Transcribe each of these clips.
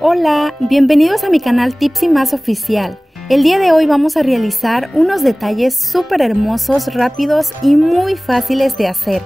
Hola, bienvenidos a mi canal Tips y Más Oficial. El día de hoy vamos a realizar unos detalles súper hermosos, rápidos y muy fáciles de hacer.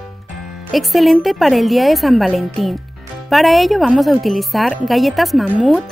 Excelente para el día de San Valentín. Para ello vamos a utilizar galletas mamut,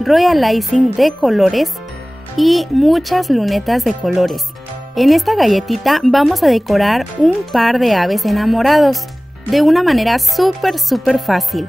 royal icing de colores y muchas lunetas de colores. En esta galletita vamos a decorar un par de aves enamorados de una manera súper súper fácil.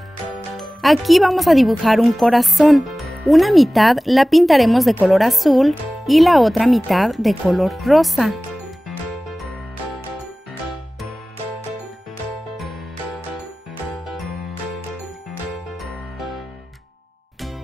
Aquí vamos a dibujar un corazón. Una mitad la pintaremos de color azul y la otra mitad de color rosa.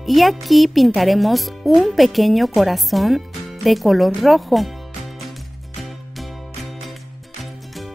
Y aquí pintaremos un pequeño corazón de color rojo.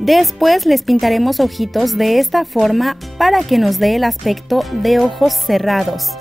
Después les pintaremos ojitos de esta forma para que nos dé el aspecto de ojos cerrados.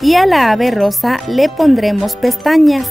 Y a la ave rosa le pondremos pestañas.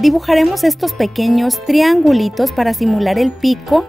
Dibujaremos estos pequeños triangulitos para simular el pico.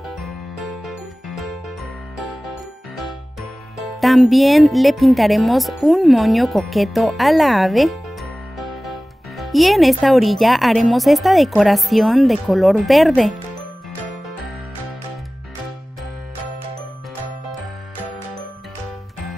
También le pintaremos un moño coqueto a la ave y en esta orilla haremos esta decoración de color verde.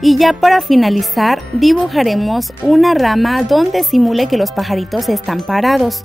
Y ya para finalizar dibujaremos una rama donde simule que los pajaritos están parados.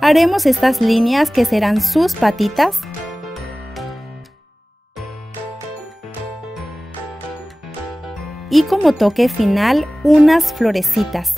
Haremos estas líneas que serán sus patitas y como toque final unas florecitas.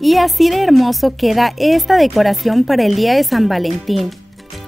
Y así de hermoso queda esta decoración para el día de San Valentín.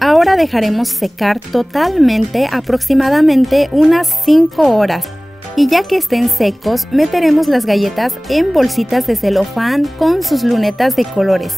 Ahora dejaremos secar totalmente aproximadamente unas 5 horas y ya que estén secos meteremos las galletas en bolsitas de celofán con sus lunetas de colores.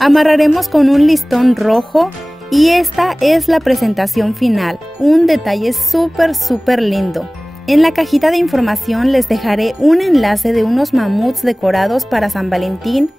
Amarraremos con un listón rojo y esta es la presentación final, un detalle súper súper lindo. En la cajita de información les dejaré un enlace de unos mamuts decorados para San Valentín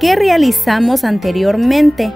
que realizamos anteriormente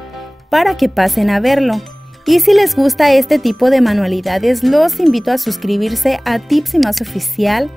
para que pasen a verlo. Y si les gusta este tipo de manualidades, los invito a suscribirse a Tips y Más Oficial.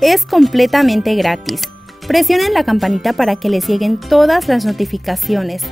Es completamente gratis. Presionen la campanita para que les lleguen todas las notificaciones.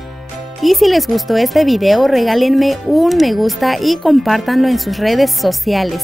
Y si les gustó este video, regálenme un me gusta y compártanlo en sus redes sociales.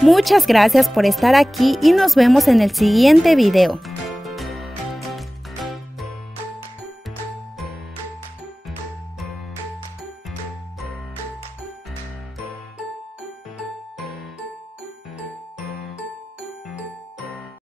Muchas gracias por estar aquí y nos vemos en el siguiente video.